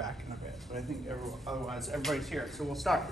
back in a bit, but I think everyone, otherwise everybody's here, so we'll start.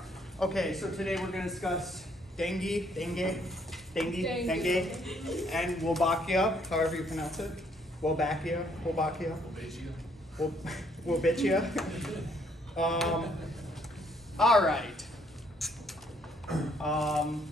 Okay, so today we're going to discuss dengue, dengue, dengue, Dengue. dengue, and Wolbachia, however you pronounce it. Wolbachia, Wolbachia, Wol- Wolbachia. um, all right. Um,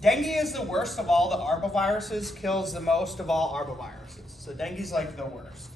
dengue is the worst of all the arboviruses, kills the most of all arboviruses. So dengue's like the worst.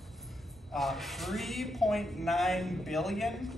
Uh, 3.9 billion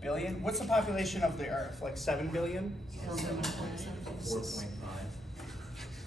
billion. What's the population of the Earth? Like seven billion? Four point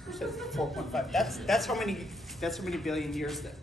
five. Four point five. That's that's how many that's how many billion years that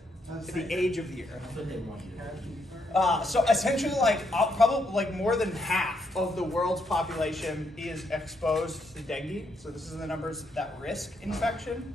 the age of the Earth. That's what they want you to do. Uh, so essentially, like uh, probably like more than half of the world's population is exposed to dengue. So this is the numbers that risk infection.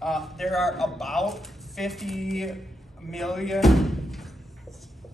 Uh, there are about 50 million.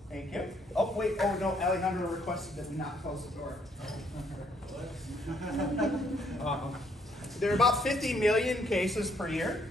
Thank you. Oh wait. Oh no. Alejandro requested that we not close the door. Um, there are about 50 million cases per year.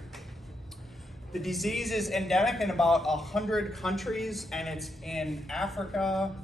The disease is endemic in about 100 countries, and it's in Africa,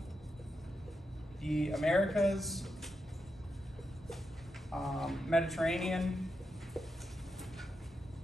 the Americas, um, Mediterranean,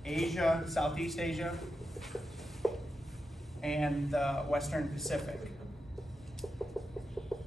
Asia, Southeast Asia, and the Western Pacific.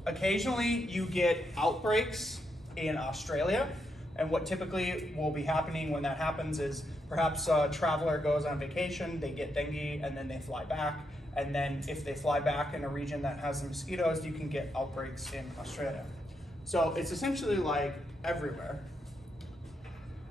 Occasionally, you get outbreaks in Australia, and what typically will be happening when that happens is perhaps a traveler goes on vacation, they get dengue, and then they fly back. And then, if they fly back in a region that has the mosquitoes, you can get outbreaks in Australia. So it's essentially like everywhere.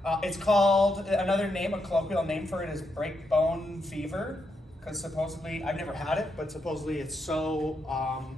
Uh, it's called another name, a colloquial name for it is breakbone fever, because supposedly I've never had it, but supposedly it's so um,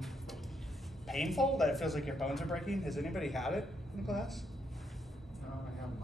painful that it feels like your bones are breaking. Has anybody had it in class? No,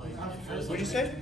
I haven't. What'd you say?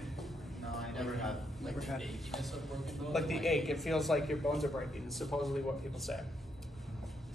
No, I never have. Never had. achiness broken? Like the ache, it feels like your bones are breaking. Is supposedly what people say.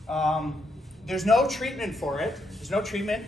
Um, there's no treatment for it. There's no treatment.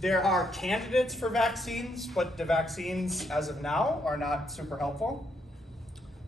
There are candidates for vaccines, but the vaccines, as of now, are not super helpful.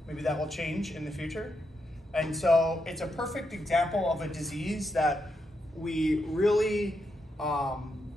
Maybe that will change in the future. And so it's a perfect example of a disease that we really, um,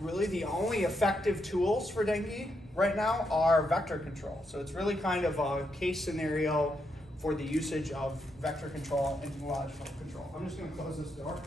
really the only effective tools for dengue right now are vector control. So it's really kind of a case scenario for the usage of vector control and immunological control. I'm just going to close this door.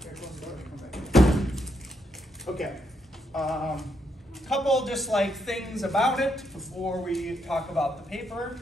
Okay, close the door. Come back. Okay. Um, couple just like things about it before we talk about the paper.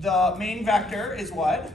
The main vector is what?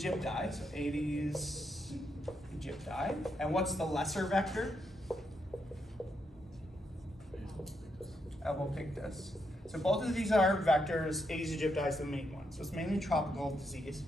aegypti, so Aedes aegypti. And what's the lesser vector? Albopictus. So both of these are vectors. Aedes aegypti is the main one. So it's mainly tropical disease.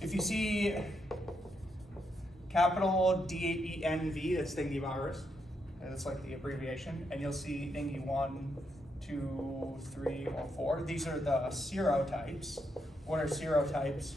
If you see capital D E N V, that's dengue virus. And that's like the abbreviation. And you'll see dengue one, two, three, or four. These are the serotypes. What are serotypes?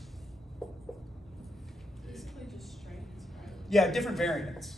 Basically just strains, right? Yeah, different variants.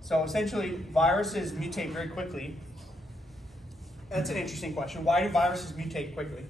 So essentially, viruses mutate very quickly. That's an interesting question. Why do viruses mutate quickly?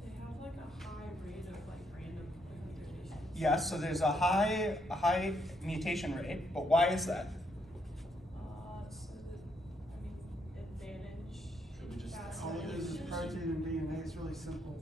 They have like a high rate of like random like mutations. Yes, so there's a high a high mutation rate, but why is that? Uh, so that, I mean, advantage. Should we just- All it is is protein and DNA, it's really simple.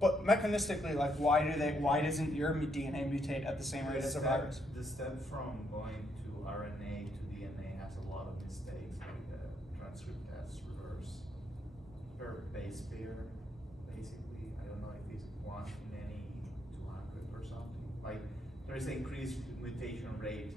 But mechanistically, like why do they why doesn't your DNA mutate at the same rate The as a virus? The step from going to RNA to DNA has a lot of mistakes, like the transcriptase reverse per base pair, basically. I don't know if it's one in any two hundred or something. Like, there is an increased mutation rate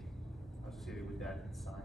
associated with that enzyme.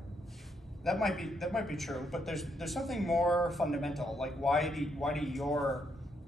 That might be that might be true, but there's there's something more fundamental. Like why do why do your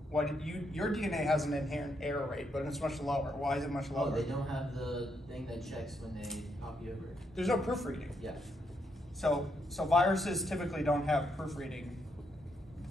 why do you your DNA has an inherent error rate, but it's much lower. Why is it much oh, lower? Oh, lower? they don't have the thing that checks when they copy over. There's no proofreading. Yeah. So, so viruses typically don't have proofreading,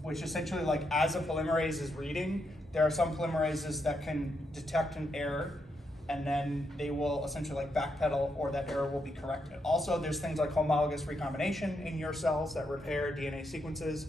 which essentially, like as a polymerase is reading, there are some polymerases that can detect an error, and then they will essentially like backpedal, or that error will be corrected. Also, there's things like homologous recombination in your cells that repair DNA sequences.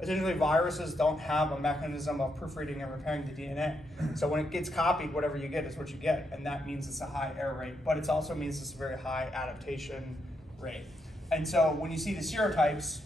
Essentially, viruses don't have a mechanism of proofreading and repairing the DNA. So when it gets copied, whatever you get is what you get, and that means it's a high error rate. But it also means it's a very high adaptation rate. And so when you see the serotypes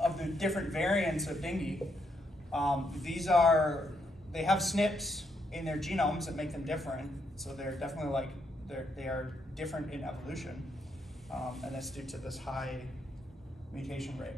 of the different variants of dengue, um, these are they have SNPs in their genomes that make them different. So they're definitely like they're they are different in evolution, um, and that's due to this high mutation rate.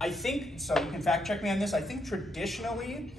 I think so. You can fact check me on this. I think traditionally,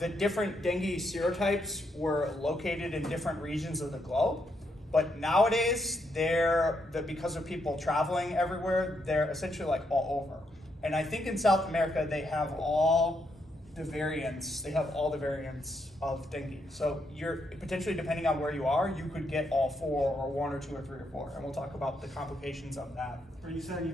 the different dengue serotypes were located in different regions of the globe, but nowadays they're because of people traveling everywhere, they're essentially like all over. And I think in South America they have all the variants. They have all the variants of dengue. So you're potentially depending on where you are, you could get all four or one or two or three or four. And we'll talk about the complications of that. Are you saying you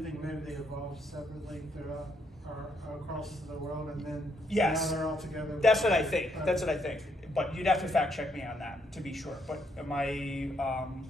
think maybe they evolved separately throughout or across the world and then Yes. now they're all together? That's what I think. That's what I think. But you'd have to fact check me on that to be sure. But my um,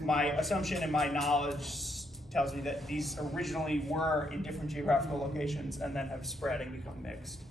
my assumption and my knowledge tells me that these originally were in different geographical locations and then have spread and become mixed.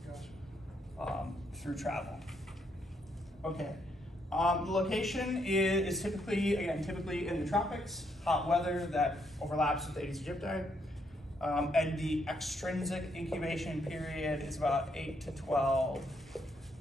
Um, through travel. Okay. Um, the location is, is typically, again, typically in the tropics, hot weather that overlaps with Aedes aegypti. Um, and the extrinsic incubation period is about 8 to 12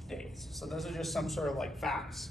days. So those are just some sort of like facts.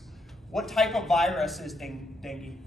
What type of virus is deng- dengue?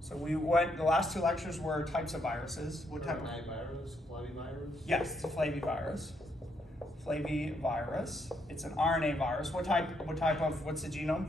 So we went, the last two lectures were types of viruses. What type of? virus, flavivirus? Yes, it's a flavivirus. Flavivirus. It's an RNA virus. What type? What type of? What's the genome?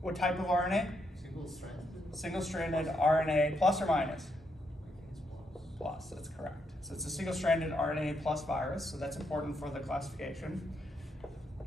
What type of RNA? Single strand? Single-stranded RNA plus or minus? I think it's plus. Plus. That's correct. So it's a single-stranded RNA plus virus. So that's important for the classification.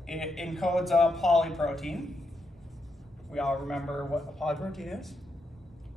It encodes a polyprotein. We all remember what a polyprotein is.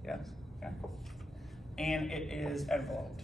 Yes. Okay. And it is enveloped.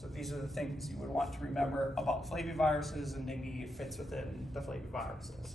So these are the things you would want to remember about flaviviruses, and dengue fits within the flaviviruses.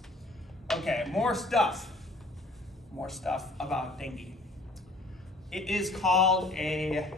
Okay, more stuff. More stuff about dengue. It is called a.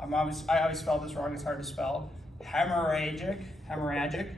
I'm always, I always spell this wrong. It's hard to spell. Hemorrhagic, hemorrhagic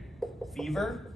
fever.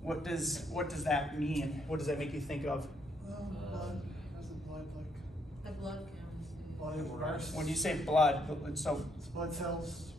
What does what does that mean? What does that make you think of? Well, uh, blood, has the blood like, The blood counts. blood bursts? When you say blood, so It's blood cells.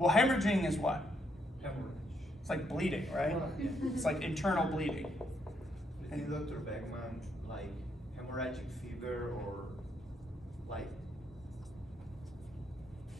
Well, hemorrhaging is what? Hemorrhage. It's like bleeding, right? It's like internal bleeding. I Dr. Beckmann, like hemorrhagic fever or like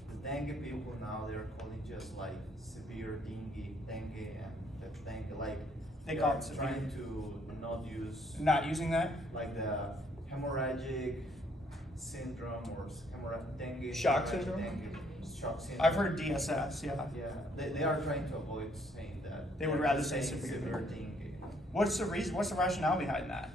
the dengue people now they're calling just like severe dengue, dengue and the dengue like They severe. trying to not use Not using that? like the hemorrhagic syndrome or hemorrhagic dengue. Shock syndrome? dengue, shock syndrome. I've heard DSS, yeah. Yeah, they, they are trying to avoid saying that. They would rather say severe. severe dengue. What's the reason? What's the rationale behind that?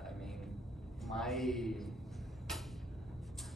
I mean, my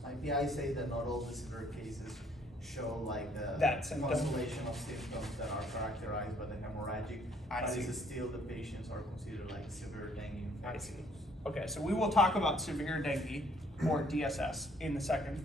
my PI say that not all the severe cases show like the That symptom. constellation of symptoms that are characterized by the hemorrhagic, I but see. still the patients are considered like severe dengue infections. Okay, so we will talk about severe dengue or DSS in the second.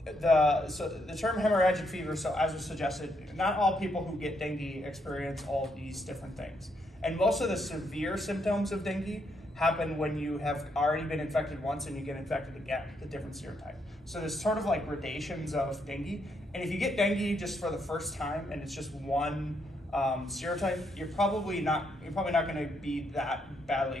The so the term hemorrhagic fever. So as was suggested, not all people who get dengue experience all these different things, and most of the severe symptoms of dengue happen when you have already been infected once and you get infected again, the different serotype. So there's sort of like gradations of dengue, and if you get dengue just for the first time and it's just one um, serotype, you're probably not you're probably not going to be that badly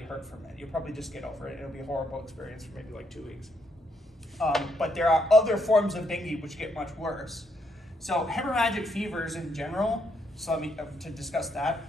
hurt from it. You'll probably just get over it. It'll be a horrible experience for maybe like two weeks. Um, but there are other forms of dengue which get much worse. So hemorrhagic fevers in general. So let me uh, to discuss that.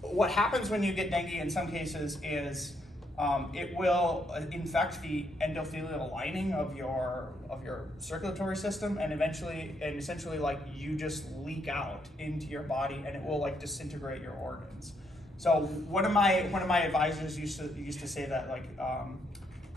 What happens when you get dengue in some cases is um, it will uh, infect the endothelial lining of your of your circulatory system, and eventually, and essentially, like you just leak out into your body, and it will like disintegrate your organs. So one of my one of my advisors used to used to say that like um,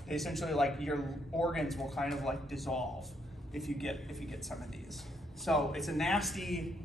they essentially like your organs will kind of like dissolve if you get if you get some of these. So it's a nasty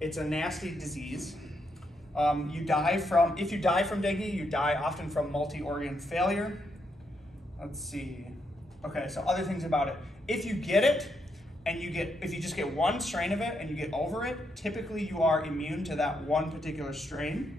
it's a nasty disease. Um, you die from if you die from dengue, you die often from multi-organ failure. Let's see. Okay, so other things about it. If you get it, and you get if you just get one strain of it and you get over it, typically you are immune to that one particular strain.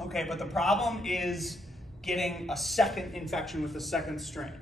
Okay, but the problem is getting a second infection with the second strain.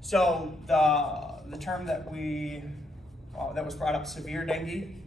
So the the term that we uh, that was brought up, severe dengue,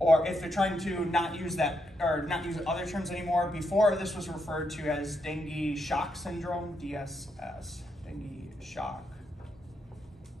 or if they're trying to not use that or not use other terms anymore, before this was referred to as dengue shock syndrome, DSS, dengue shock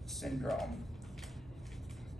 syndrome.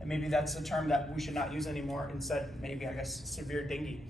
And maybe that's a term that we should not use anymore. Instead, maybe I guess severe dengue.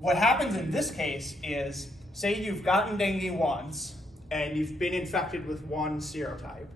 What happens in this case is, say you've gotten dengue once and you've been infected with one serotype,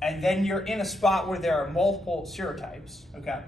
and then you're in a spot where there are multiple serotypes. Okay.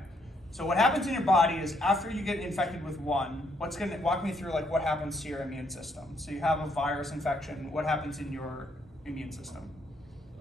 So what happens in your body is after you get infected with one, what's going to walk me through like what happens to your immune system. So you have a virus infection. What happens in your immune system?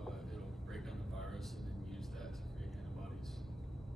Uh, it'll break down the virus and then use that to create antibodies.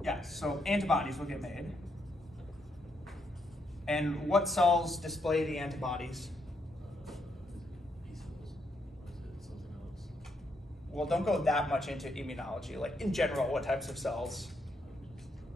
Yes. So antibodies will get made. And what cells display the antibodies? Uh, B cells, or is it something else? Well, don't go that much into immunology. Like in general, what types of cells?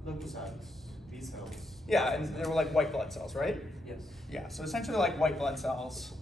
Lymphocytes, B cells. Yeah, and they were like white blood cells, right? Yes. Yeah, so essentially like white blood cells.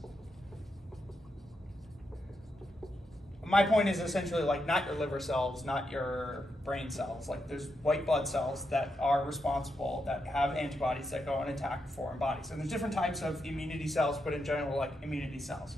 My point is essentially like not your liver cells, not your brain cells. Like there's white blood cells that are responsible, that have antibodies that go and attack foreign bodies. And there's different types of immunity cells, but in general, like immunity cells.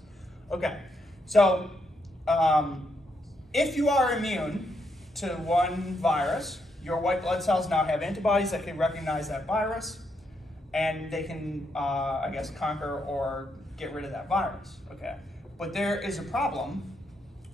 Okay, so um, if you are immune to one virus, your white blood cells now have antibodies that can recognize that virus and they can, uh, I guess, conquer or get rid of that virus. Okay, but there is a problem.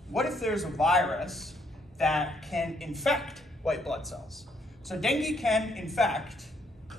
What if there's a virus that can infect white blood cells? So dengue can infect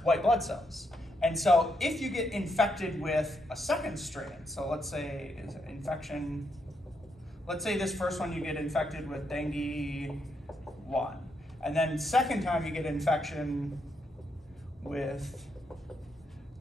white blood cells. And so if you get infected with a second strain, so let's say infection, let's say this first one you get infected with dengue 1. And then second time you get infection with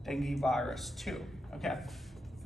dengue virus 2. Okay.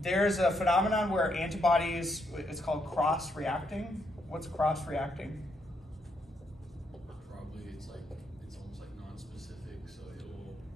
There's a phenomenon where antibodies, it's called cross reacting. What's cross reacting? Probably it's like, it's almost like non-specific, so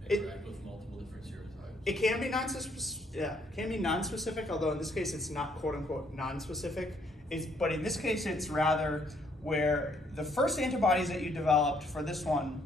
It- interact with multiple different serotypes. It can be non-specific, yeah, it can be non-specific, although in this case it's not quote unquote non-specific. It's, but in this case it's rather where the first antibodies that you developed for this one,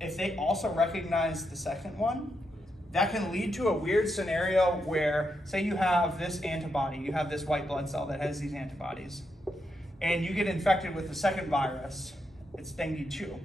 if they also recognize the second one, that can lead to a weird scenario where, say, you have this antibody, you have this white blood cell that has these antibodies, and you get infected with the second virus, it's dengue 2.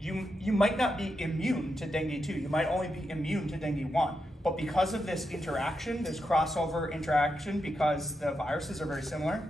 You, you might not be immune to dengue 2, you might only be immune to dengue 1. But because of this interaction, this crossover interaction, because the viruses are very similar,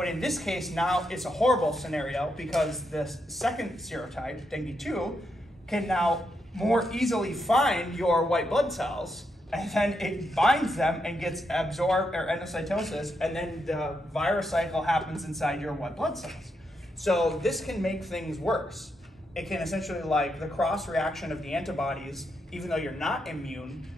but in this case, now it's a horrible scenario because the second serotype, dengue 2, can now more easily find your white blood cells and then it binds them and gets absorbed or endocytosis, and then the virus cycle happens inside your white blood cells. So this can make things worse. It can essentially like the cross reaction of the antibodies, even though you're not immune,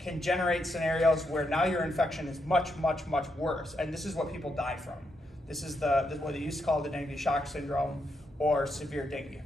can generate scenarios where now your infection is much, much, much worse. And this is what people die from. This is the, what they used to call the dengue shock syndrome or severe dengue.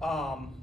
Um,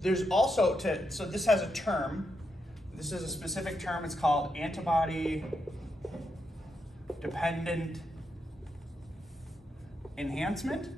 there's also to so this has a term. This is a specific term. It's called antibody dependent enhancement.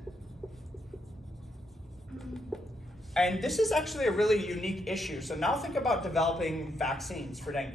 And this is actually a really unique issue. So now think about developing vaccines for dengue.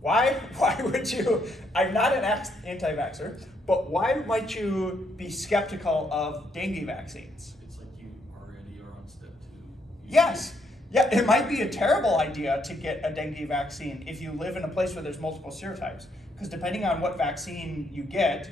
Why, why would you? I'm not an anti-vaxxer, but why might you be skeptical of dengue vaccines? It's like you already are on step two. You- Yes. Yeah, it might be a terrible idea to get a dengue vaccine if you live in a place where there's multiple serotypes. Because depending on what vaccine you get,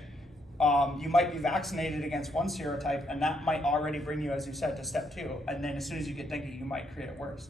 um, you might be vaccinated against one serotype, and that might already bring you, as you said, to step two. And then as soon as you get dengue, you might create it worse.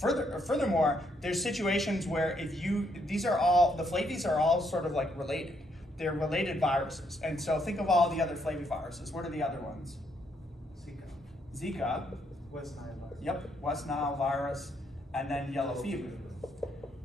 Further, furthermore, there's situations where if you, these are all, the flavies are all sort of like related. They're related viruses. And so think of all the other flaviviruses. What are the other ones? Zika. Zika, West Nile virus. Yep, West Nile virus, and then yellow fever.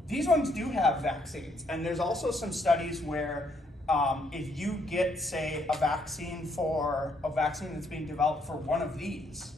These ones do have vaccines, and there's also some studies where um, if you get, say, a vaccine for a vaccine that's being developed for one of these,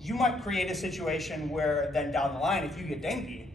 you might create a situation where then down the line, if you get dengue,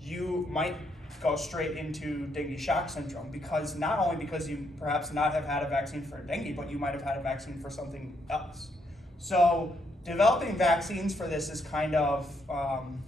you might go straight into dengue shock syndrome because not only because you perhaps not have had a vaccine for dengue, but you might have had a vaccine for something else. So developing vaccines for this is kind of, um,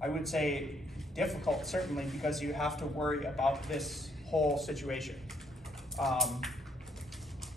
I would say, difficult certainly because you have to worry about this whole situation. Um,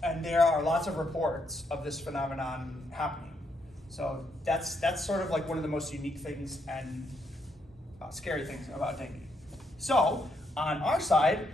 and there are lots of reports of this phenomenon happening. So that's that's sort of like one of the most unique things and uh, scary things about dengue. So on our side,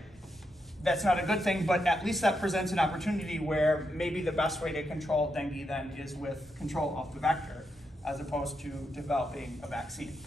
that's not a good thing, but at least that presents an opportunity where maybe the best way to control dengue then is with control of the vector, as opposed to developing a vaccine.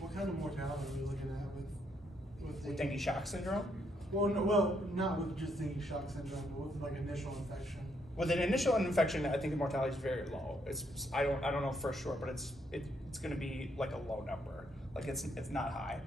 What kind of mortality are we looking at with, with With dengue shock syndrome, Well, no, well, not with just dengue shock syndrome, but with like initial infection. with an initial infection, I think the mortality is very low. It's I don't I don't know for sure, but it's it, it's going to be like a low number. Like it's it's not high.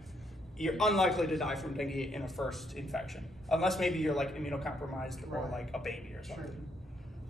You're unlikely to die from dengue in a first infection, unless maybe you're like immunocompromised or like a baby or Sure. something.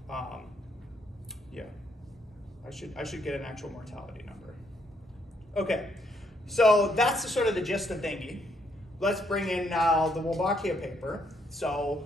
Um, yeah, I should I should get an actual mortality number. Okay, so that's the, sort of the gist of dengue. Let's bring in now the Wolbachia paper. So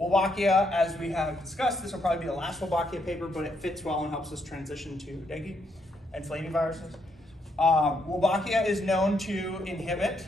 Wolbachia, as we have discussed, this will probably be the last Wolbachia paper, but it fits well and helps us transition to dengue and flaviviruses. Um, Wolbachia is known to inhibit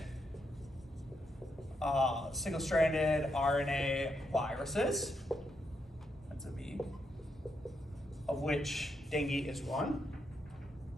uh, single-stranded RNA viruses. That's a V. Of which dengue is one.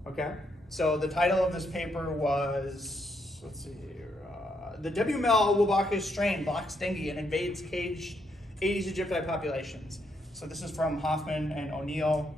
Okay. So the title of this paper was, let's see here, uh, the wMel Wolbachia strain blocks dengue and invades caged Aedes aegypti populations. So this is from Hoffmann and O'Neill,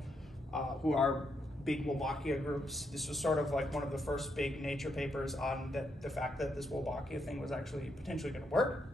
uh, who are big Wolbachia groups. This was sort of like one of the first big nature papers on the, the fact that this Wolbachia thing was actually potentially going to work.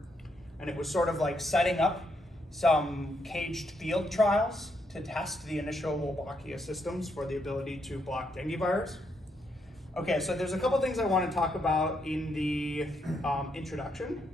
And it was sort of like setting up some caged field trials to test the initial Wolbachia systems for the ability to block dengue virus. Okay, so there's a couple things I want to talk about in the um, introduction.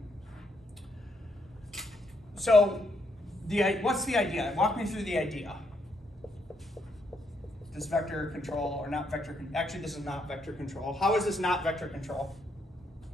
So, the what's the idea? Walk me through the idea. This vector control, or not vector? Actually, this is not vector control. How is this not vector control?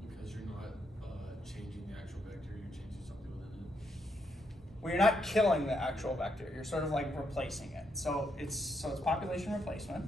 Because you're not uh, changing the actual vector, you're changing something within it. Well, you're not killing the actual vector. You're sort of like replacing it. So it's so it's population replacement.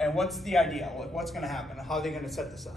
And what's the idea? What- What's going to happen? How are they going to set this up?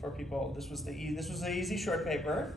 For people, this was the e- this was the easy short paper.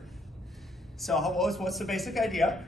So how, what was, what's the basic idea?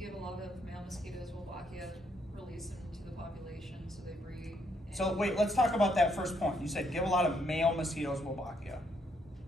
You give a lot of male mosquitoes Wolbachia, release them to the population so they breed. So wait, let's talk about that first point. You said give a lot of male mosquitoes Wolbachia.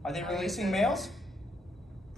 Are they Are you releasing males?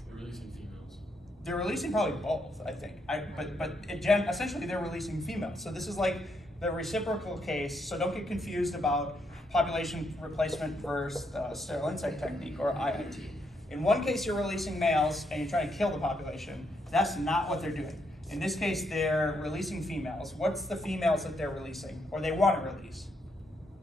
They're releasing females. They're releasing probably both, I think. I, but but it gen, essentially they're releasing females. So this is like the reciprocal case. So don't get confused about population replacement versus the sterile insect technique or IIT. In one case, you're releasing males and you're trying to kill the population. That's not what they're doing. In this case, they're releasing females. What's the females that they're releasing, or they want to release,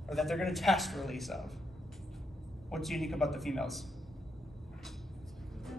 or that they're going to test release of? What's unique about the females?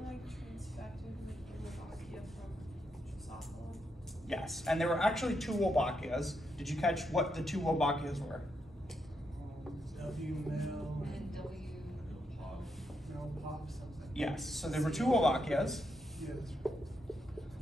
Like transfected with the Wolbachia from Drosophila. Yes, and there were actually two Wolbachias. Did you catch what the two Wolbachias were? W male, And W, Pop. male pop something. Yes, so there were two Wolbachias. Yeah, that's right.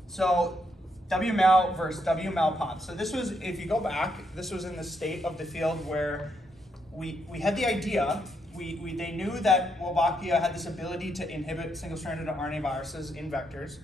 So wMel versus wMelPop. So this was, if you go back, this was in the state of the field where we, we had the idea, we, we, they knew that Wolbachia had this ability to inhibit single-stranded RNA viruses in vectors,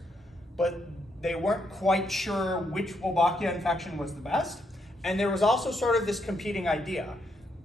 but they weren't quite sure which Wolbachia infection was the best. And there was also sort of this competing idea.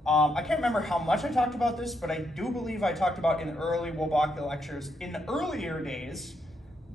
Um, I can't remember how much I talked about this, but I do believe I talked about in early Wolbachia lectures. In the earlier days,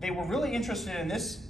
they were really interested in this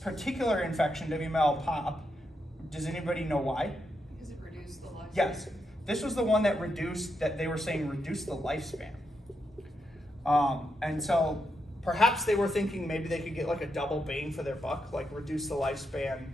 particular infection, wMelPop. Does anybody know why? because it reduced the life. Yes, this was the one that reduced, that they were saying reduced the lifespan. Um, and so perhaps they were thinking maybe they could get like a double bang for their buck, like reduce the lifespan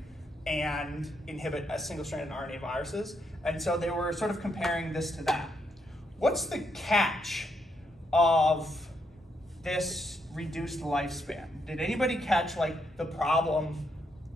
and inhibit a single-stranded RNA viruses. And so they were sort of comparing this to that. What's the catch of this reduced lifespan? Did anybody catch like the problem?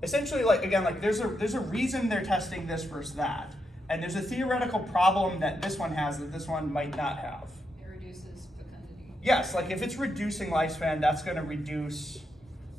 Essentially like again like there's a there's a reason they're testing this versus that. And there's a theoretical problem that this one has that this one might not have. It reduces fecundity. yes like if it's reducing lifespan that's going to reduce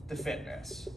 the fitness.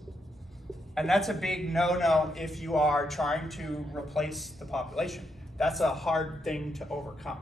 And that's a big no-no if you are trying to replace the population. That's a hard thing to overcome.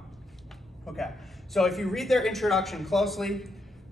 Okay. So if you read their introduction closely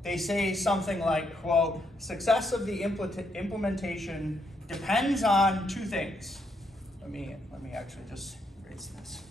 they say something like quote success of the implement- implementation depends on two things. Let me let me actually just erase this.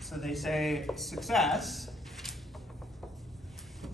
So they say success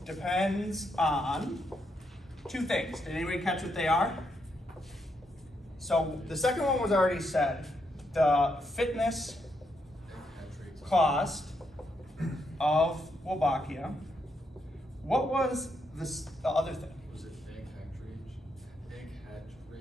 depends on two things. Did anybody catch what they are? So the second one was already said. The fitness cost of Wolbachia. What was this, the other thing? Was it egg hatch rate? Egg hatch rate?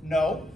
No.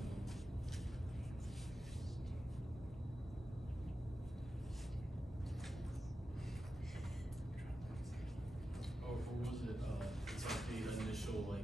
Or, or was it, uh, it's like the initial, like,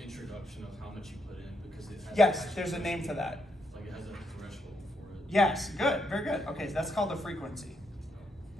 introduction of how much you put in, because it has. Yes, there's a name for that. Like, it has a threshold for it. Yes, good, very good. Okay, so that's called the frequency.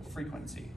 The frequency.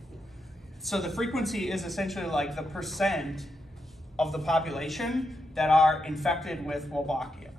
So the frequency is essentially like the percent of the population that are infected with Wolbachia.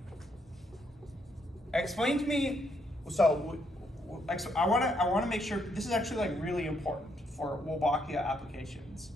Explain to me. So I want to I want to make sure this is actually like really important for Wolbachia applications,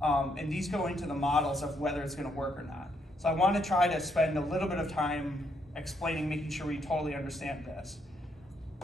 um, and these go into the models of whether it's going to work or not. So I want to try to spend a little bit of time explaining, making sure we totally understand this.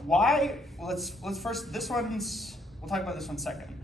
Why? Let's let's first. This one's. We'll talk about this one second.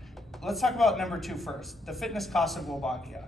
Let's talk about number two first. The fitness cost of Wolbachia.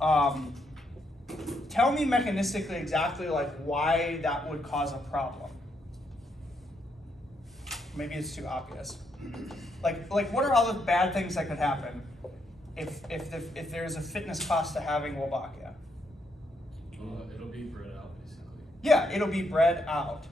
Um, tell me mechanistically exactly like why that would cause a problem. Maybe it's too obvious. Like like what are all the bad things that could happen if if the, if there's a fitness cost to having Wolbachia? Uh, it'll be bred out, basically. Yeah, it'll be bred out.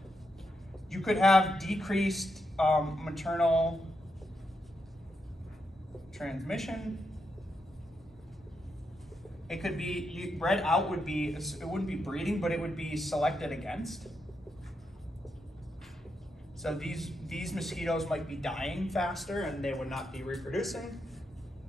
You could have decreased um, maternal transmission. It could be you, bred out would be it wouldn't be breeding, but it would be selected against. So these these mosquitoes might be dying faster and they would not be reproducing.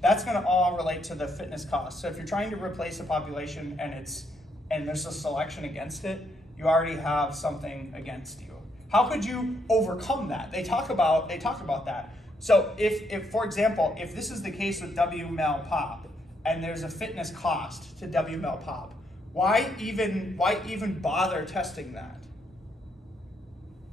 That's going to all relate to the fitness cost. So if you're trying to replace a population and it's and there's a selection against it, you already have something against you. How could you overcome that? They talk about they talk about that. So if if for example, if this is the case with wMelPop and there's a fitness cost to wMelPop, why even why even bother testing that?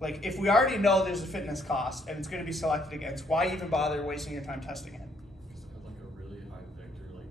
Like if we already know there's a fitness cost and it's going to be selected against, why even bother wasting your time testing it? Because it has like a really high vector, like,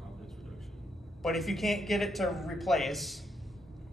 confidence reduction. But if you can't get it to replace,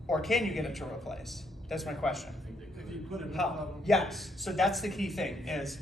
or can you get it to replace? That's my question. I think they could. If you put enough How? of them. Yes. So that's the key thing is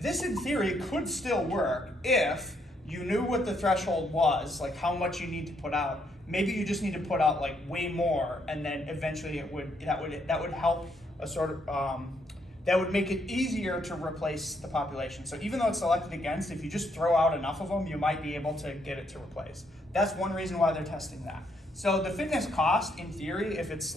this in theory could still work if you knew what the threshold was, like how much you need to put out. Maybe you just need to put out like way more and then eventually it would that would that would help a sort of um, that would make it easier to replace the population. So even though it's selected against, if you just throw out enough of them, you might be able to get it to replace. That's one reason why they're testing that. So the fitness cost, in theory, if it's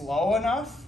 low enough,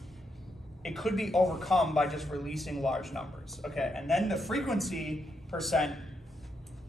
it could be overcome by just releasing large numbers. Okay, and then the frequency percent.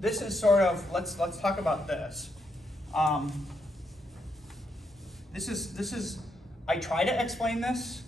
This is sort of let's let's talk about this. Um, this is this is I try to explain this,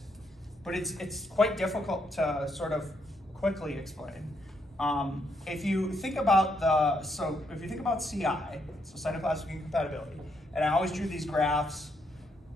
but it's it's quite difficult to sort of quickly explain. Um, if you think about the so if you think about CI, so cytoplasmic incompatibility, and I always drew these graphs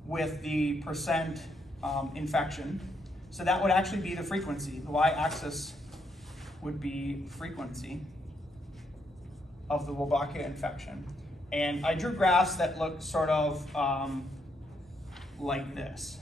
with the percent um, infection. So that would actually be the frequency. The y-axis would be frequency of the Wolbachia infection. And I drew graphs that look sort of um, like this.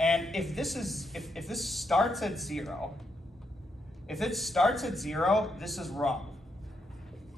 And if this is if, if this starts at zero, if it starts at zero, this is wrong.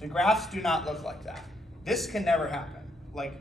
The graphs do not look like that. This can never happen. Like,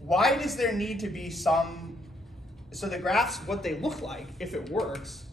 why does there need to be some so the graphs, what they look like, if it works,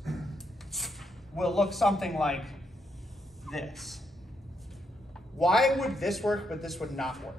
will look something like this. Why would this work, but this would not work?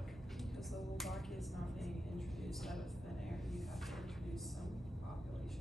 Because the Wolbachia is not being introduced out of thin air, you have to introduce some population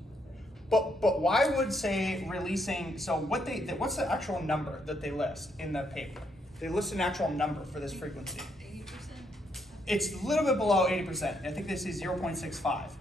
But but why would say releasing? So what they what's the actual number that they list in the paper? They list an actual number for this frequency. Eighty percent? It's a little bit below eighty percent. I think they say zero point six five.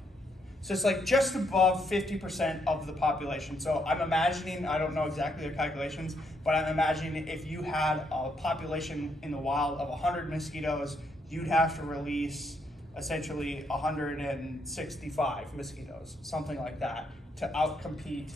So it's like just above fifty percent of the population. So I'm imagining I don't know exactly the calculations, but I'm imagining if you had a population in the wild of hundred mosquitoes, you'd have to release essentially 165 mosquitoes, something like that, to outcompete.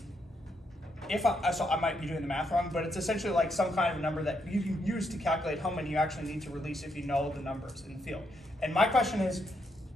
If I, so, I might be doing the math wrong, but it's essentially like some kind of number that you can use to calculate how many you actually need to release if you know the numbers in the field. And my question is,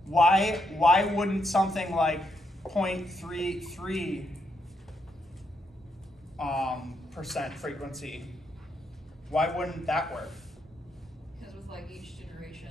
why why wouldn't something like 0.33 um, percent frequency? Why wouldn't that work? Because with like each generation,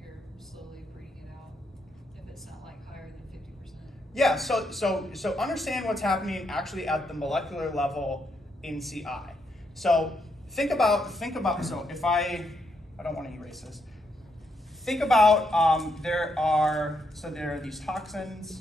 you're slowly breeding it out, if it's not like higher than fifty percent. Yeah, so so so understand what's happening actually at the molecular level in CI. So think about think about so if I I don't want to erase this. Think about um, there are so there are these toxins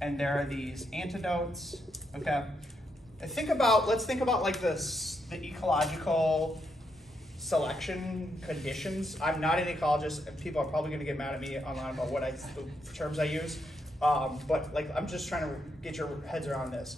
and there are these antidotes. Okay, think about let's think about like this the ecological selection conditions. I'm not an ecologist, and people are probably going to get mad at me online about what I the terms I use. Um, but like, I'm just trying to get your heads around this.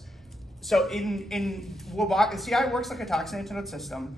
So in in Wolbach, CI works like a toxin antidote system,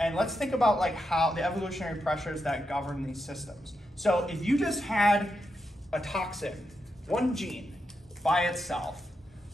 and let's think about like how the evolutionary pressures that govern these systems. So if you just had a toxin, one gene by itself,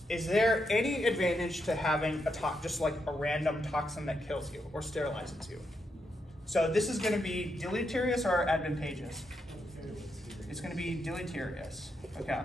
is there any advantage to having a to- just like a random toxin that kills you or sterilizes you? So this is going to be deleterious or advantageous? It's going to be deleterious. Okay.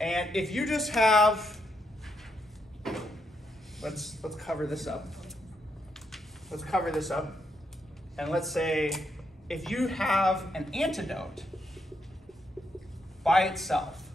And if you just have, let's let's cover this up. Let's cover this up, and let's say if you have an antidote by itself,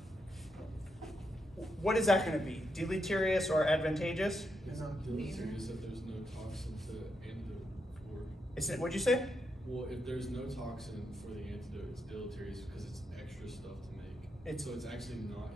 what is that going to be? Deleterious or advantageous? Is it- Deleterious if there's no toxin to antidote for. Is it? What'd you say? Well, if there's no toxin for the antidote, it's deleterious because it's extra stuff to make. It's- so it's actually not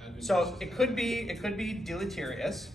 advantageous. So it could be it could be deleterious.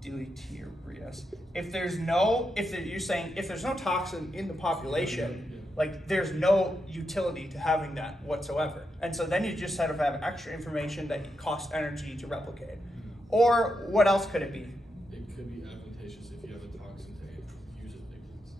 Deleterious. If there's no, if there, you're saying if there's no toxin in the population, like there's no utility to having that whatsoever, and so then you just sort of have extra information that costs energy to replicate. Mm-hmm. Or what else could it be? It could be advantageous if you have a toxin to use it against.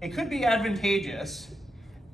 It could be advantageous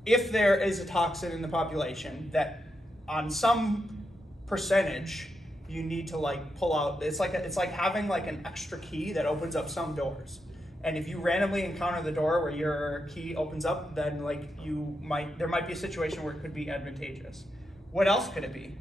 if there is a toxin in the population that on some percentage you need to like pull out it's like it's like having like an extra key that opens up some doors and if you randomly encounter the door where your key opens up then like you might there might be a situation where it could be advantageous what else could it be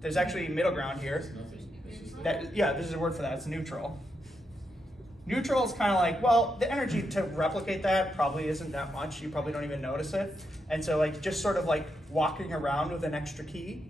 there's actually middle ground here that yeah, this is a word for that. It's neutral. Neutral is kind of like, well, the energy to replicate that probably isn't that much. You probably don't even notice it. And so like just sort of like walking around with an extra key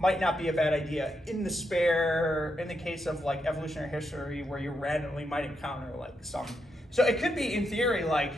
might not be a bad idea in the spare in the case of like evolutionary history where you randomly might encounter like some so it could be in theory like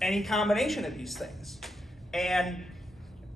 any combination of these things. And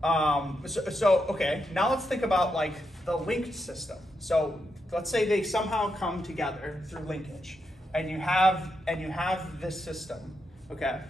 um, so, so okay now let's think about like the linked system. So let's say they somehow come together through linkage and you have and you have this system okay?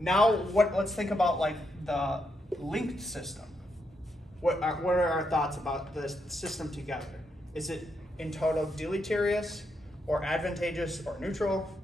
Now what let's think about like the linked system what are, what are our thoughts about the system together? Is it in total deleterious or advantageous or neutral?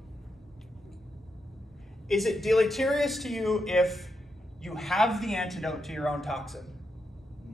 Is it deleterious to you if you have the antidote to your own toxin?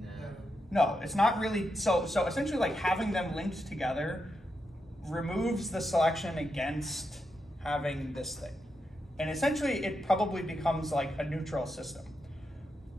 No. No, it's not really. So, so essentially, like having them linked together removes the selection against having this thing. And essentially, it probably becomes like a neutral system.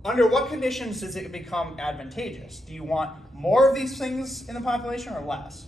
Under what conditions does it become advantageous? Do you want more of these things in the population or less?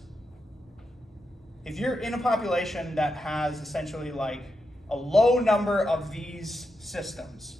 If you're in a population that has essentially like a low number of these systems,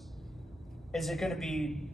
is it going to be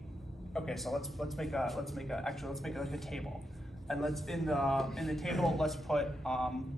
okay? So let's let's make a let's make a actually let's make like a table, and let's in the in the table let's put um,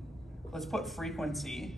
let's put frequency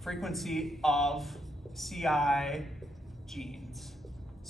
frequency of CI genes.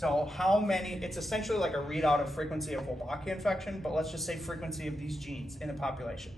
So how many, it's essentially like a readout of frequency of Wolbachia infection, but let's just say frequency of these genes in a population.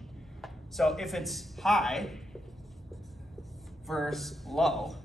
So if it's high versus low,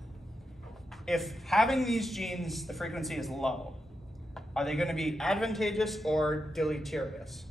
if having these genes, the frequency is low, are they going to be advantageous or deleterious?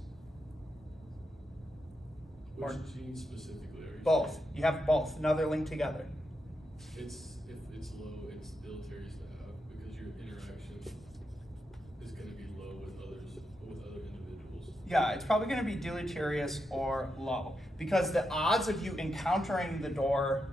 Which Or- gene specifically are you? Both. You have both. Now they're linked together. It's low, it's deleterious to have because your interaction is gonna be low with others, with other individuals. Yeah, it's probably going to be deleterious or low because the odds of you encountering the door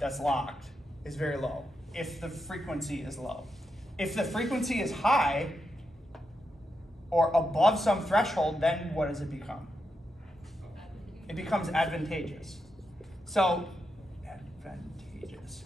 that's locked is very low if the frequency is low. If the frequency is high or above some threshold, then what does it become? It becomes advantageous. So, advantageous.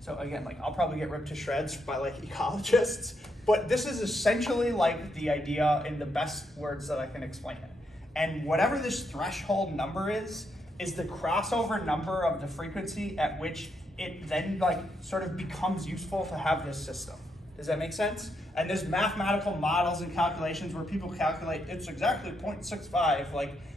So again, like I'll probably get ripped to shreds by like ecologists, but this is essentially like the idea in the best words that I can explain it. And whatever this threshold number is, is the crossover number of the frequency at which it then like sort of becomes useful to have this system. Does that make sense? And there's mathematical models and calculations where people calculate it's exactly 0.65, like,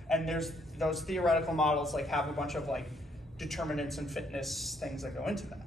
and there's those theoretical models like have a bunch of like determinants and fitness things that go into that.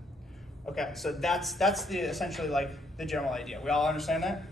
Okay, so that's that's the essentially like the general idea. We all understand that?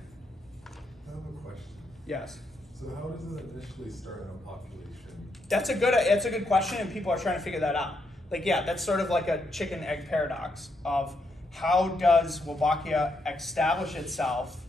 I have a question. Yes. So how does it initially start in a population? That's a good that's a good question, and people are trying to figure that out. Like, yeah, that's sort of like a chicken egg paradox of how does Wolbachia establish itself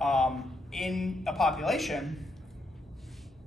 um, in a population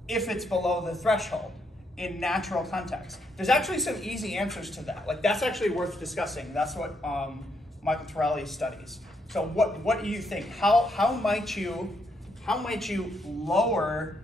if it's below the threshold in natural context? There's actually some easy answers to that. Like, that's actually worth discussing. That's what um, Michael Torelli studies. So, what what do you think? How how might you how might you lower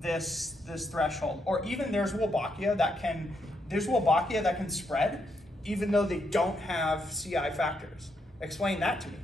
this this threshold? Or even there's Wolbachia that can there's Wolbachia that can spread even though they don't have CI factors. Explain that to me.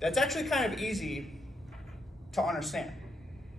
That's actually kind of easy to understand.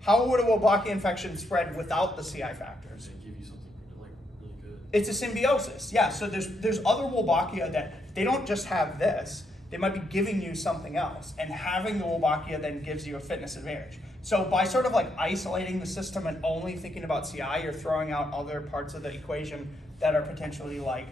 How would a Wolbachia infection spread without the CI factors? They give you something like really good. It's a symbiosis. Yeah, so there's there's other Wolbachia that they don't just have this. They might be giving you something else. And having the Wolbachia then gives you a fitness advantage. So by sort of like isolating the system and only thinking about CI, you're throwing out other parts of the equation that are potentially like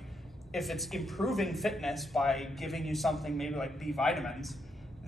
if it's improving fitness by giving you something maybe like B vitamins,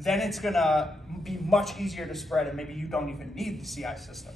then it's gonna be much easier to spread and maybe you don't even need the CI system.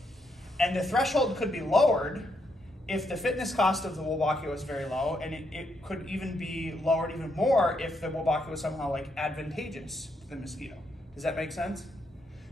And the threshold could be lowered if the fitness cost of the Wolbachia was very low, and it, it could even be lowered even more if the Wolbachia was somehow like advantageous to the mosquito. Does that make sense?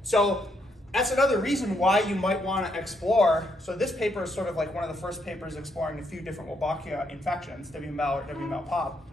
So that's another reason why you might want to explore. So this paper is sort of like one of the first papers exploring a few different Wolbachia infections, WML or WML pop.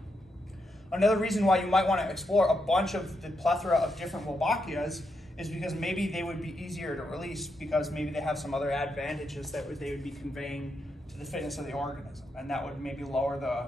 Another reason why you might want to explore a bunch of the plethora of different Wolbachias is because maybe they would be easier to release because maybe they have some other advantages that they would be conveying to the fitness of the organism, and that would maybe lower the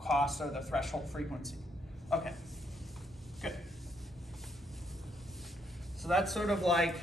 cost or the threshold frequency. Okay, good. So that's sort of like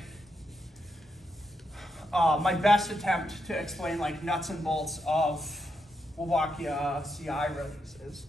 uh, my best attempt to explain like nuts and bolts of Wolbachia CI releases.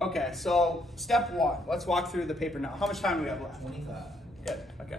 Okay, so step one. Let's walk through the paper now. How much time do we have left? Twenty-five. Good. Okay.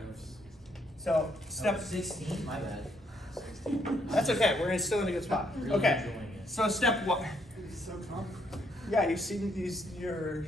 So Step step. sixteen, my bad. 16. That's okay. We're in- still in a good spot. Really Okay. So step one. It's so complicated. Yeah, you seem these. You're. You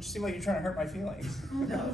seem like you're trying to hurt my feelings. No.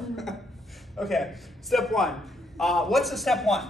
okay. Step one. Uh, what's the step one?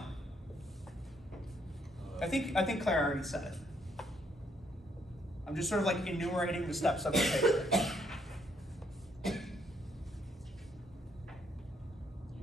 I think I think Claire already said it. I'm just sort of like enumerating the steps of the paper.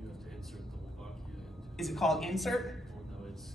You have to insert the Wolbachia into. Is it called insert? No, it's.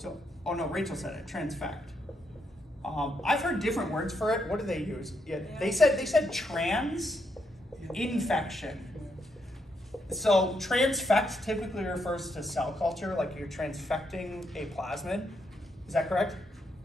So, oh no, Rachel said it. Transfect. Um, I've heard different words for it. What do they use? Yeah, they said they said trans infection. So transfect typically refers to cell culture, like you're transfecting a plasmid. Is that correct?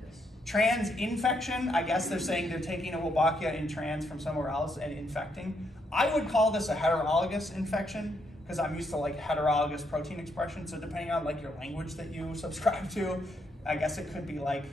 Yes. Trans infection, I guess they're saying they're taking a Wolbachia in trans from somewhere else and infecting. I would call this a heterologous infection because I'm used to like heterologous protein expression. So depending on like your language that you subscribe to, I guess it could be like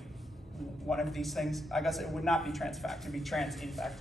one of these things. I guess it would not be transfect, it'd be trans infect.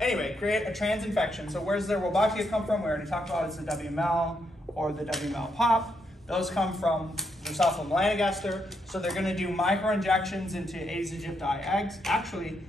Anyway, create a trans infection. So where's their Wolbachia come from? We already talked about it's the WML or the WML pop. Those come from Drosophila melanogaster. So they're going to do microinjections into Aedes aegypti eggs. Actually,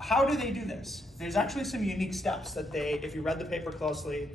how do they do this? There's actually some unique steps that they, if you read the paper closely,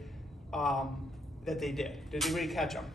um, that they did. Did anybody catch them?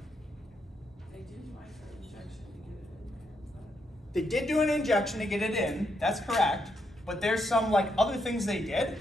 They do micro injection to get it in. They did do an injection to get it in. That's correct. But there's some like other things they did.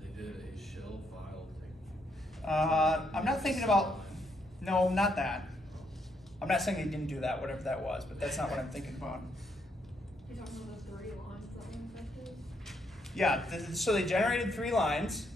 They did a shell file technique. Uh, I'm not thinking about. No, not that. I'm not saying they didn't do that, whatever that was, but that's not what I'm thinking about. You're talking about the three lines that were infected? Yeah, th- so they generated three lines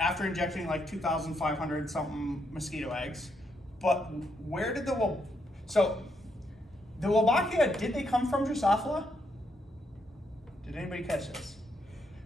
after injecting like 2,500 something mosquito eggs. But where did the so the Wolbachia did they come from Drosophila? Did anybody catch this?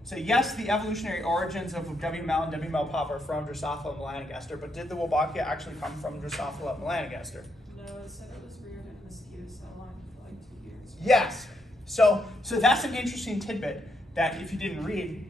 So yes, the evolutionary origins of WML and WML pop are from Drosophila melanogaster, but did the Wolbachia actually come from Drosophila melanogaster? No, it said it was reared in a mosquito cell line for like two years. Yes. So so that's an interesting tidbit that if you didn't read,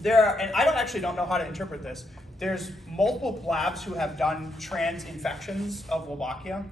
there are, and I don't actually don't know how to interpret this. There's multiple labs who have done trans infections of Wolbachia,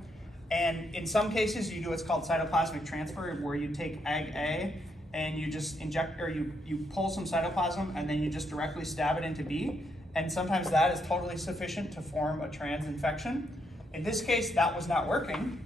and in some cases you do what's called cytoplasmic transfer, where you take egg A and you just inject or you you pull some cytoplasm and then you just directly stab it into B, and sometimes that is totally sufficient to form a trans infection. In this case, that was not working.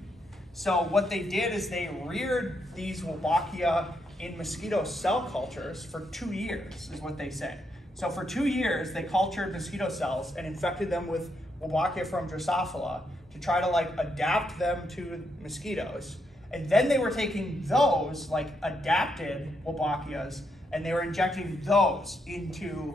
So what they did is they reared these Wolbachia in mosquito cell cultures for two years, is what they say. So for two years, they cultured mosquito cells and infected them with Wolbachia from Drosophila to try to like adapt them to mosquitoes. And then they were taking those like adapted Wolbachias and they were injecting those into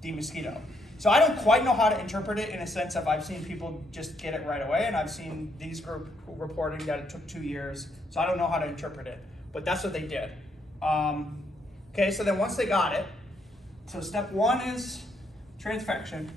the mosquito. So I don't quite know how to interpret it in a sense of I've seen people just get it right away, and I've seen these group reporting that it took two years. So I don't know how to interpret it, but that's what they did. Um, okay, so then once they got it, so step one is transfection,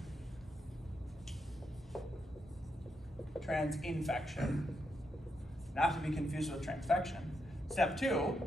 transinfection, not to be confused with transfection. Step two,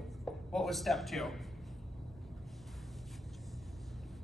what was step two?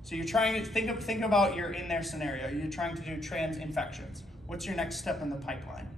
So you're trying to think of think about your in there scenario. You're trying to do trans infections. What's your next step in the pipeline?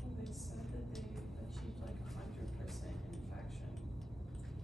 Well, they said that they achieved like a hundred percent infection.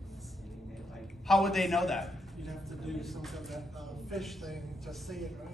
in the city. They like, How would they know that? You'd have to do some kind of uh, fish thing to see it, right?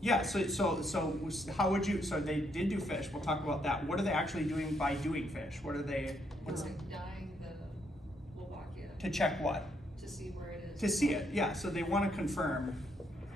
Yeah, so so so how would you so they did do fish. We'll talk about that. What are they actually doing by doing fish? What are they It's like dying the Wolbachia to check what? to see where it is. To see it. Yeah, so they want to confirm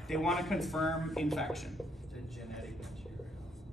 they want to confirm infection. The genetic material.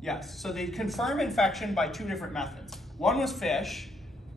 Yes, so they confirm infection by two different methods. One was fish.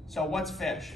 So what's fish?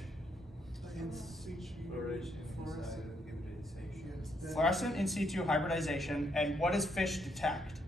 In situ. Fluoridation, fluorescent. hybridization. Yes, that- Fluorescent in situ hybridization. And what does fish detect?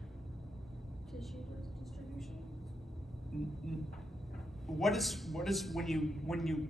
tissue distribution? N- n- What is what is when you when you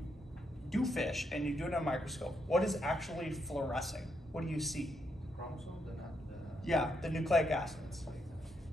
do fish and you do it on a microscope? What is actually fluorescing? What do you see? Chromosome, the, not the. Yeah, the nucleic acids.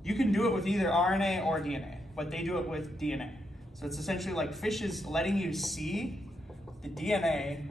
You can do it with either RNA or DNA, but they do it with DNA. So it's essentially like fish is letting you see the DNA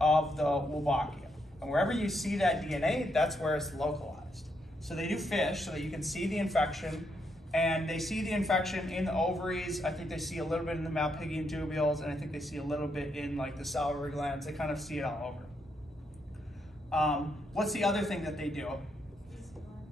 of the Wolbachia. And wherever you see that DNA, that's where it's localized. So they do fish so that you can see the infection, and they see the infection in the ovaries. I think they see a little bit in the Malpighian tubules, and I think they see a little bit in like the salivary glands. They kind of see it all over. Um, what's the other thing that they do?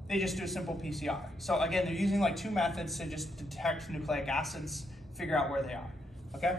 they just do a simple PCR. So again, they're using like two methods to just detect nucleic acids, figure out where they are. Okay?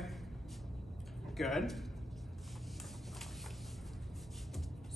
Good.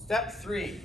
Step three.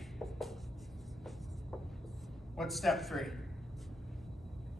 What's step three?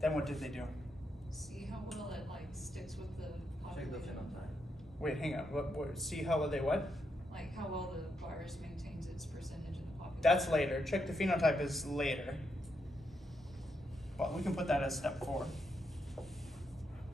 Then what did they do? See how well it like sticks with the Check the population. phenotype. Wait, hang on. What, what, see how well they what? Like how well the virus maintains its percentage in the population. That's later. Check the phenotype is later. Well, we can put that as step four.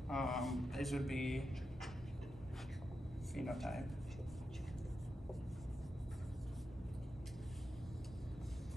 Um, these would be phenotype.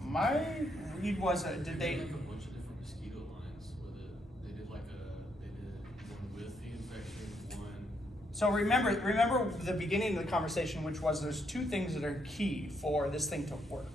My read was, uh, did They they, did like a bunch of different mosquito lines with it. They did like a, they did one with the infection, one. so remember, remember the beginning of the conversation, which was there's two things that are key for this thing to work.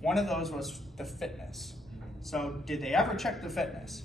One of those was the fitness. So did they ever check the fitness?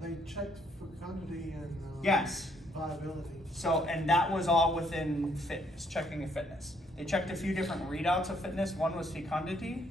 They checked fecundity and, um. Yes. Viability. So, and that was all within fitness, checking a fitness. They checked a few different readouts of fitness. One was fecundity.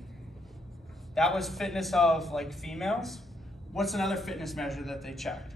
That was fitness of like females. What's another fitness measure that they checked?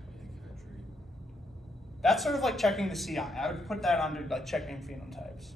That's sort of like checking the CI. I would put that under like checking phenotypes.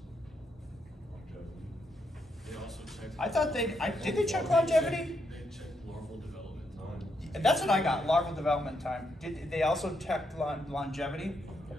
They also checked. I thought they, I, did they check longevity? They checked larval development time. That's what I got, larval development time. Did they also check lon- longevity? Yeah.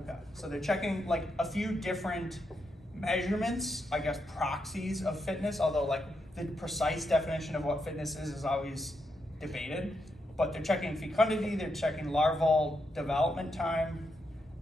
Okay, so they're checking like a few different measurements, I guess proxies of fitness, although like the precise definition of what fitness is is always debated. But they're checking fecundity, they're checking larval development time,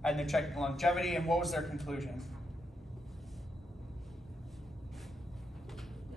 and they're checking longevity, and what was their conclusion?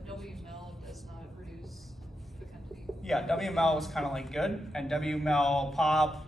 The WML does not reduce fecundity. Yeah, WML was kind of like good, and WML pop,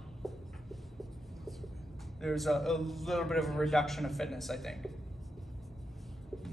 there's a, a little bit of a reduction of fitness, I think.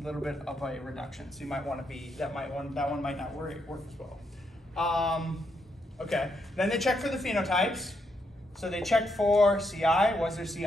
A little bit of a reduction, so you might want to be that might one that one might not work work as well. Um, okay, then they check for the phenotypes. So they checked for CI. Was there CI?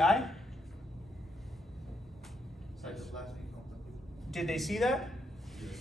Like the last week of the- Did they see that? Yes.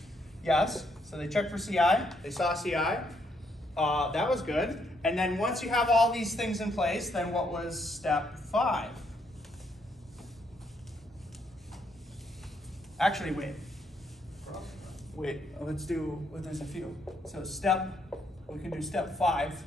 Yes. So they checked for CI. They saw CI. Uh, that was good. And then once you have all these things in place, then what was step five? Actually, wait. Wait, let's do, well, there's a few. So step, we can do step five.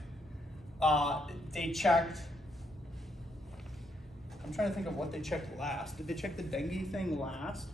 Uh, they checked, I'm trying to think of what they checked last. Did they check the dengue thing last?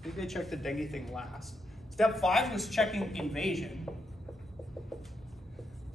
I think they checked the dengue thing last. Step five was checking invasion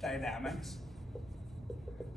dynamics.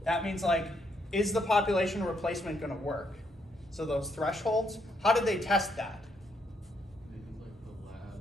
That means like, is the population replacement gonna work? So those thresholds, how did they test that? They did like the lab,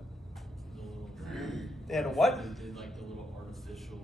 the little. They had a what? They did like the little artificial,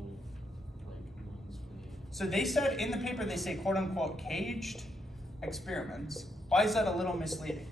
like ones when you. So they said in the paper, they say quote unquote caged experiments. Why is that a little misleading?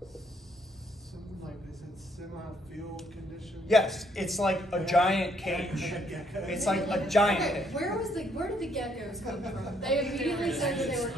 Something like, is it semi-field conditions? Yes, it's like a giant cage. It's like a giant Okay, cage. where was the, where did the geckos come from? They immediately said that they were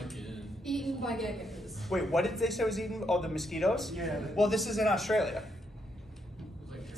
eaten by geckos. Wait, what did they say was eaten? Oh, the mosquitoes? Yeah. Well, this is in Australia.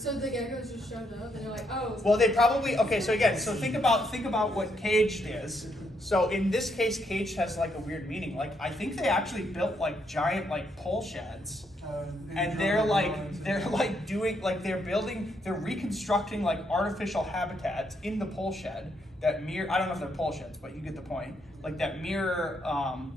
It was like So the geckos just showed up and they're like, oh. Well, they probably okay. So again, so think about think about what caged is. So in this case, caged has like a weird meaning. Like I think they actually built like giant like pole sheds, Uh, and they're like they're like doing like they're building they're reconstructing like artificial habitats in the pole shed that mirror. I don't know if they're pole sheds, but you get the point. Like that mirror um,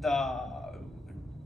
the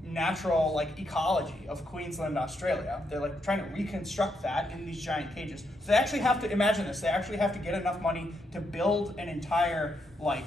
natural like ecology of Queensland, Australia. They're like trying to reconstruct that in these giant cages. So they actually have to imagine this. They actually have to get enough money to build an entire like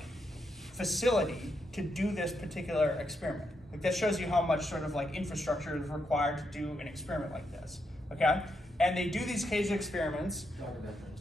facility to do this particular experiment. Like that shows you how much sort of like infrastructure is required to do an experiment like this. Okay? And they do these cage experiments. Dr. Beckman,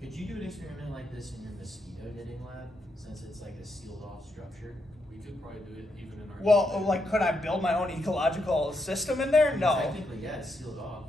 could you do an experiment like this in your mosquito knitting lab, since it's like a sealed off structure? Could probably do it even in our. Well, like could I build my own ecological system in there? No. Technically, yeah, it's sealed off.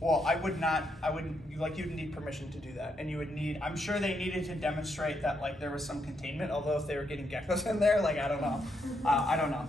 Well, I would not. I wouldn't. Like you'd need permission to do that, and you would need. I'm sure they needed to demonstrate that like there was some containment. Although if they were getting geckos in there, like I don't know, uh, I don't know.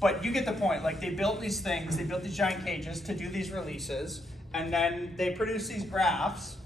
But you get the point. Like they built these things. They built these giant cages to do these releases, and then they produce these graphs.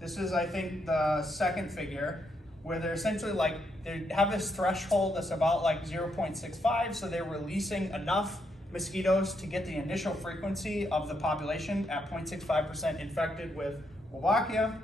This is, I think, the second figure, where they're essentially like they have this threshold that's about like 0.65, so they're releasing enough mosquitoes to get the initial frequency of the population at 0.65% infected with Wolbachia.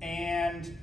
And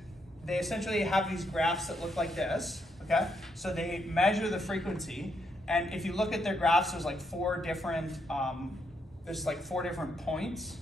they essentially have these graphs that look like this, okay? So they measure the frequency, and if you look at their graphs, there's like four different, um, there's like four different points.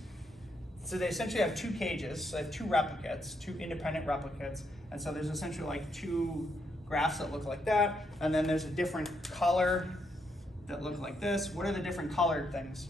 So they essentially have two cages, so they have two replicates, two independent replicates, and so there's essentially like two graphs that look like that, and then there's a different color that look like this. What are the different colored things?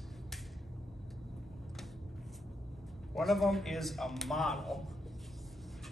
One of them is a model.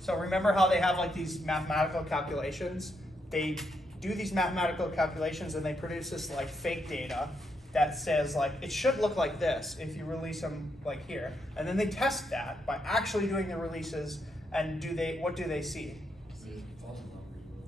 So remember how they have like these mathematical calculations? They do these mathematical calculations and they produce this like fake data that says like it should look like this if you release them like here. And then they test that by actually doing the releases and do they what do they see?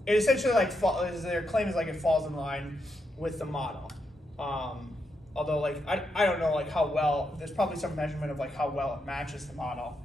It essentially like fall, is their claim is like it falls in line with the model. Um, although like I, I don't know like how well there's probably some measurement of like how well it matches the model.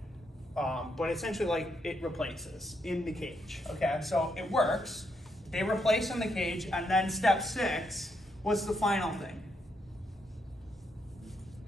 Um, but essentially like it replaces in the cage. Okay, so it works. They replace in the cage, and then step six, what's the final thing?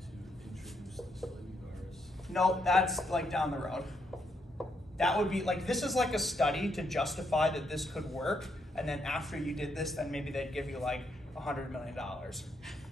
To introduce the flavivirus. No, that's like down the road. That would be like this is like a study to justify that this could work, and then after you did this, then maybe they'd give you like a hundred million dollars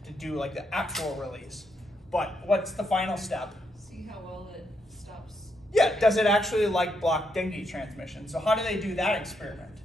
to do like the actual release. But what's the final step? See how well it stops. Yeah, does it actually like block dengue transmission? So how do they do that experiment?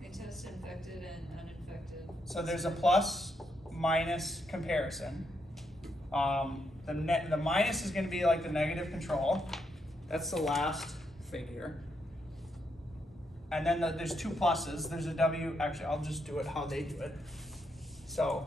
They test infected and uninfected. So there's a plus minus comparison. Um, the net, the minus is going to be like the negative control. That's the last figure. And then the, there's two pluses. There's a W. Actually, I'll just do it how they do it. So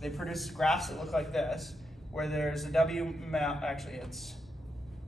they produce graphs that look like this, where there's a W. Actually, it's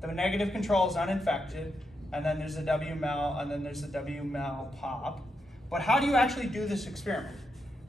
the negative control is uninfected, and then there's a W mel, and then there's a W mel pop. But how do you actually do this experiment?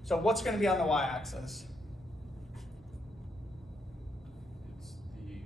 So what's going to be on the y-axis? It's the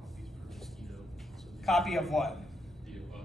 copies per mosquito. So the- Copy of what? The, uh.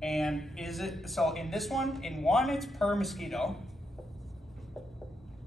And is it so in this one? In one, it's per mosquito.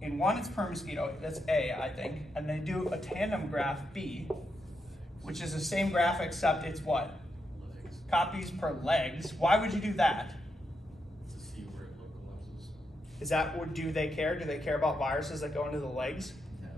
In one, it's per mosquito. That's A, I think. And they do a tandem graph B, which is the same graph except it's what? Legs, Copies per legs. Why would you do that? to see where it localizes. Is that what do they care? Do they care about viruses that go into the legs? No.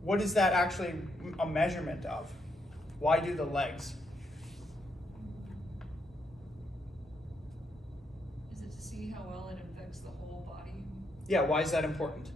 What is that actually a measurement of? Why do the legs? Is it to see how well it infects the whole body? Yeah, why is that important?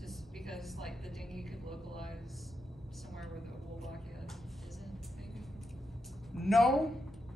Just because like the dinghy could localize somewhere where the Wolbachia isn't, maybe? No,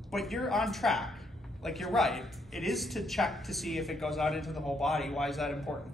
but you're on track. Like you're right. It is to check to see if it goes out into the whole body. Why is that important?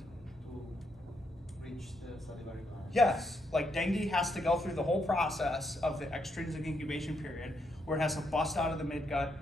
To reach the salivary gland. Yes, like dengue has to go through the whole process of the extrinsic incubation period where it has to bust out of the midgut,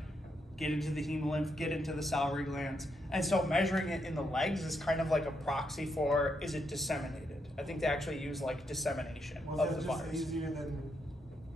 get into the hemolymph, get into the salivary glands. And so measuring it in the legs is kind of like a proxy for is it disseminated? I think they actually use like dissemination Was of the virus. easier than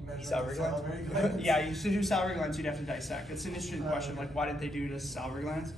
measuring Salivary the glands? salivary glands? yeah, you used to do salivary glands, you'd have to dissect. It's an interesting uh, question, like why didn't they do just salivary glands?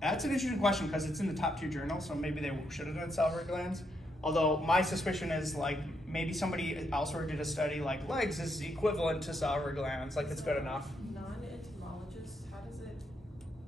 That's an interesting question because it's in the top tier journal, so maybe they should have done salivary glands. Although my suspicion is like maybe somebody elsewhere did a study like legs is equivalent to salivary glands, like it's good enough. Non-entomologist, how does it,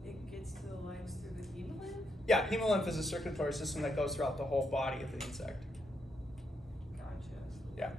it gets to the legs through the hemolymph? Yeah, hemolymph is a circulatory system that goes throughout the whole body of the insect. Gotcha. Yeah.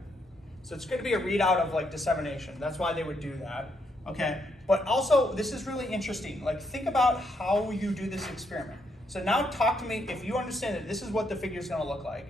So it's going to be a readout of like dissemination. That's why they would do that. Okay. But also, this is really interesting. Like, think about how you do this experiment. So now talk to me if you understand that this is what the figure is going to look like.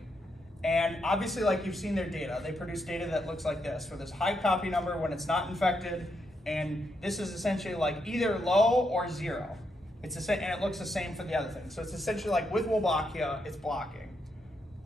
And obviously, like you've seen their data, they produce data that looks like this, where there's high copy number when it's not infected, and this is essentially like either low or zero. It's the same, and it looks the same for the other thing. So it's essentially like with Wolbachia, it's blocking.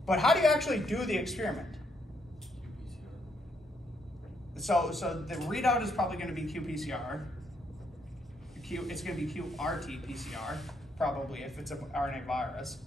But how do you actually do the experiment? So, so the readout is probably going to be qPCR. Q, it's going to be QRT PCR, probably if it's an RNA virus.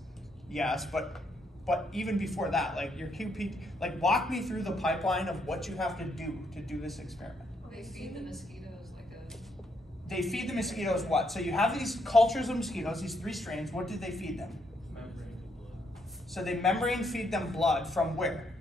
Yes, but but even before that, like your QP, like walk me through the pipeline of what you have to do to do this experiment. They feed the mosquitoes like a, They feed the mosquitoes what? So you have these cultures of mosquitoes, these three strains. What did they feed them? Membrane blood. So they membrane feed them blood from where?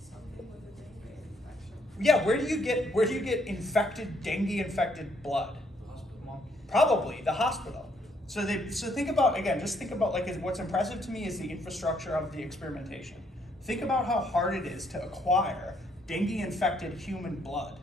Something with a dengue infection. Yeah, where do you get where do you get infected dengue infected blood? The hospital. Probably the hospital. So they so think about again, just think about like what's impressive to me is the infrastructure of the experimentation. Think about how hard it is to acquire dengue infected human blood.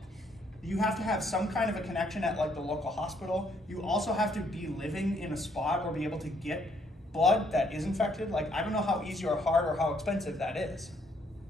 You have to have some kind of a connection at like the local hospital. You also have to be living in a spot or be able to get blood that is infected. Like I don't know how easy or hard or how expensive that is.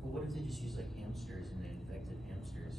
Well, what if they just use like hamsters and they infected hamsters?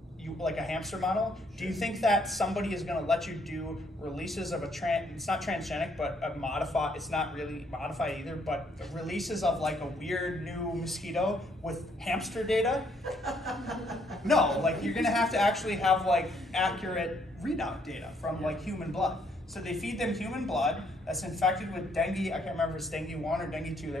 You like a hamster model, do you think that somebody is going to let you do releases of a trans? It's not transgenic, but a modify. It's not really modified either, but releases of like a weird new mosquito with hamster data. No, like you're gonna have to actually have like accurate readout data from like human blood. So they feed them human blood that's infected with dengue. I can't remember if it's dengue one or dengue two. They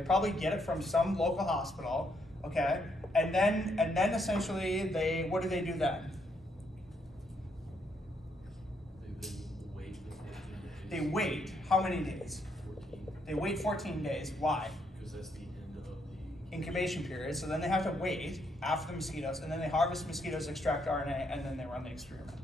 probably get it from some local hospital. Okay, and then and then essentially they what do they do then? They then wait the fourteen days. They wait how many days? Fourteen, They wait 14 days. Why? because that's the end of the. Incubation period. So then they have to wait after the mosquitoes, and then they harvest mosquitoes, extract RNA, and then they run the experiment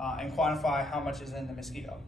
uh, and quantify how much is in the mosquito.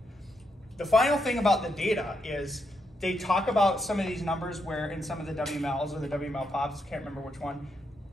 The final thing about the data is they talk about some of these numbers where in some of the WMLs or the WML pops, can't remember which one,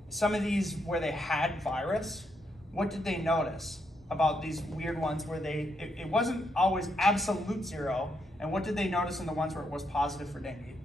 some of these where they had virus, what did they notice about these weird ones where they, it, it wasn't always absolute zero, and what did they notice in the ones where it was positive for dengue?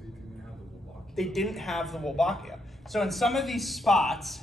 They didn't have the Wolbachia. they didn't have the Wolbachia. So in some of these spots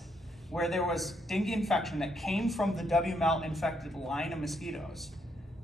where there was dengue infection that came from the WML infected line of mosquitoes,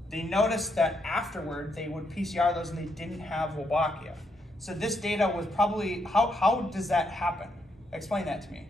they noticed that afterward they would PCR those and they didn't have Wolbachia. So this data was probably how how does that happen? Explain that to me.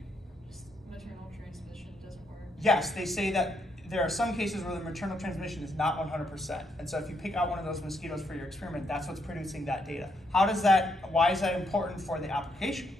Just maternal transmission doesn't work. Yes, they say that there are some cases where the maternal transmission is not 100%. And so if you pick out one of those mosquitoes for your experiment, that's what's producing that data. How does that, why is that important for the application?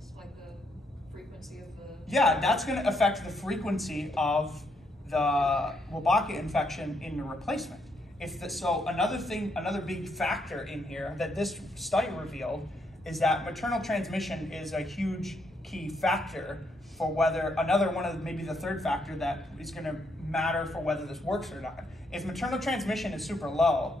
It's like the frequency of the. Yeah, that's going to affect the frequency of the Wolbachia infection in the replacement. If the, so, another thing, another big factor in here that this study revealed is that maternal transmission is a huge key factor for whether another one of maybe the third factor that is going to matter for whether this works or not. If maternal transmission is super low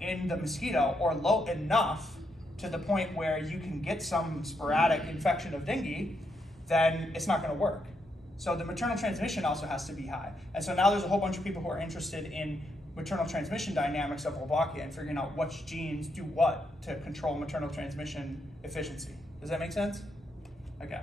in the mosquito or low enough to the point where you can get some sporadic infection of dengue, then it's not going to work. So the maternal transmission also has to be high. And so now there's a whole bunch of people who are interested in maternal transmission dynamics of Wolbachia and figuring out which genes do what to control maternal transmission efficiency. Does that make sense? Okay.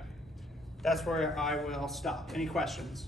That's where I will stop. Any questions?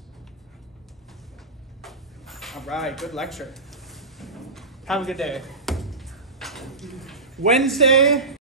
All right, good lecture. Have a good day. Wednesday,